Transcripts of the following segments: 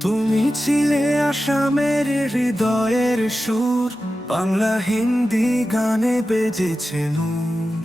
তুমি ছিলে আসামের হৃদয়ের সুর, বাংলা হিন্দি গানে বেজেছে নূর।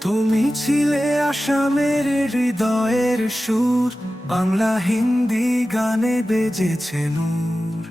তুমি ছিলে আসামের হৃদয়ের সুর, বাংলা হিন্দি গানে বেজেছে নূর।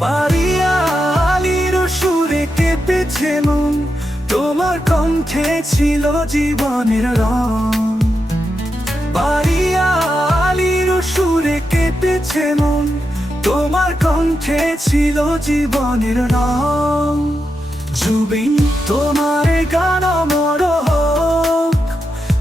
পারিয়া আলির সুরে কেঁপেছে মন, তোমার কণ্ঠে ছিল জীবনের রং। কেঁপেছে মন, তোমার কণ্ঠে ছিল জীবনের রং। জুবিন, তোমার গান মর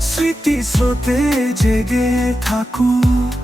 স্মৃতি স্রোতে জেগে থাকুক।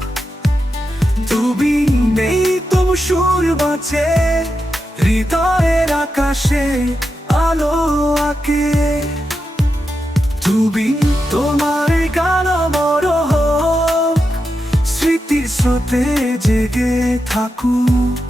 তুমি নেই তবু সুর বাঁচে, হৃদয়ের আকাশে আলো আঁকে। তুমি তোমার থাকুক।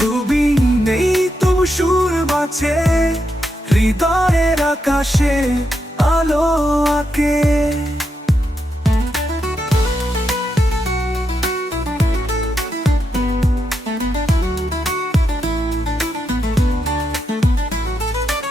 তুমি নেই তবু সুর বাঁচে হৃদয়ের আকাশে আলো আঁকে।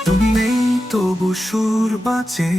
তুমি নেই তবু সুর বাঁচে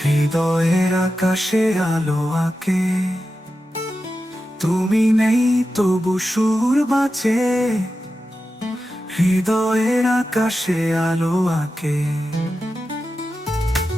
হৃদয়ের আকাশে আলো আঁকে। তুমি নেই তবু সুর বাঁচে হৃদয়ের আকাশে আলো আঁকে।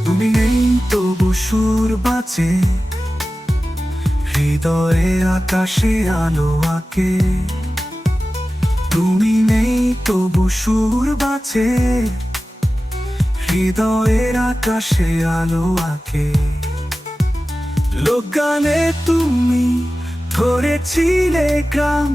তুমি নেই তবু সুর বাঁচে হৃদয়ের আকাশে আলো আঁকে। তুমি নেই তবু সুর বাঁচে হৃদয়ের আকাশে আলো আঁকে। লোকগানে তুমি ধরেছিলে গ্রাম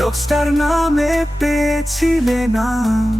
রকস্টার নামে পেয়েছিলে নাম।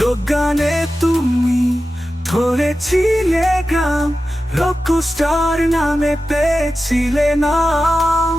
লোকগানে তুমি ধরেছিলে গ্রাম রকস্টার নামে পেয়েছিলে নাম।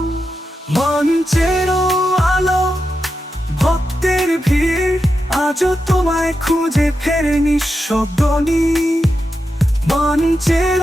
মঞ্চের আলো, ভক্তের ভিড়, আজও তোমায় খুঁজে ফেরে নিঃশব্দনি মঞ্চের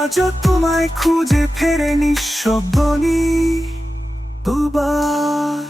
আজও তোমায় খুঁজে ফেরে নিঃশব্দনি দুবার।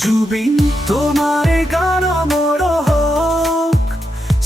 জুবিন, তোমার গান মর হোক,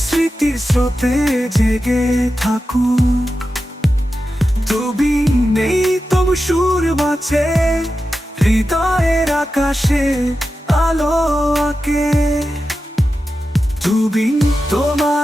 স্মৃতির স্রোতে জেগে থাকুক। তুমি নেই, তবু সুর বাঁচে হৃদয়ের আকাশে আলো আঁকে। তুমি তোমার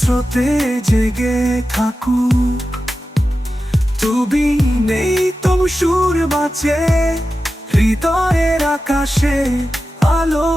স্রোতে জেগে থাকুক। তুমি নেই তবু সুর বাঁচে হৃদয়ের আকাশে আলো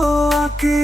আঁকে।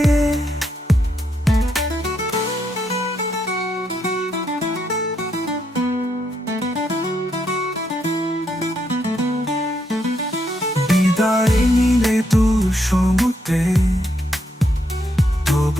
বিদায় নিলে দূর সমুদ্রে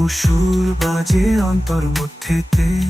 সুর বাজে অন্তর মধ্যেতে।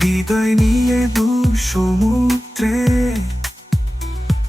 বিদায় নিয়ে দূর সমুদ্রে।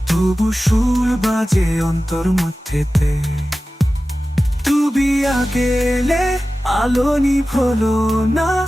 তবু সুর বাজে অন্তর মধ্যেতে। তুমি গেলে আলো নিভলো না।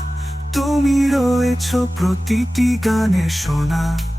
তুমি রয়েছ প্রতিটি গানে শোনা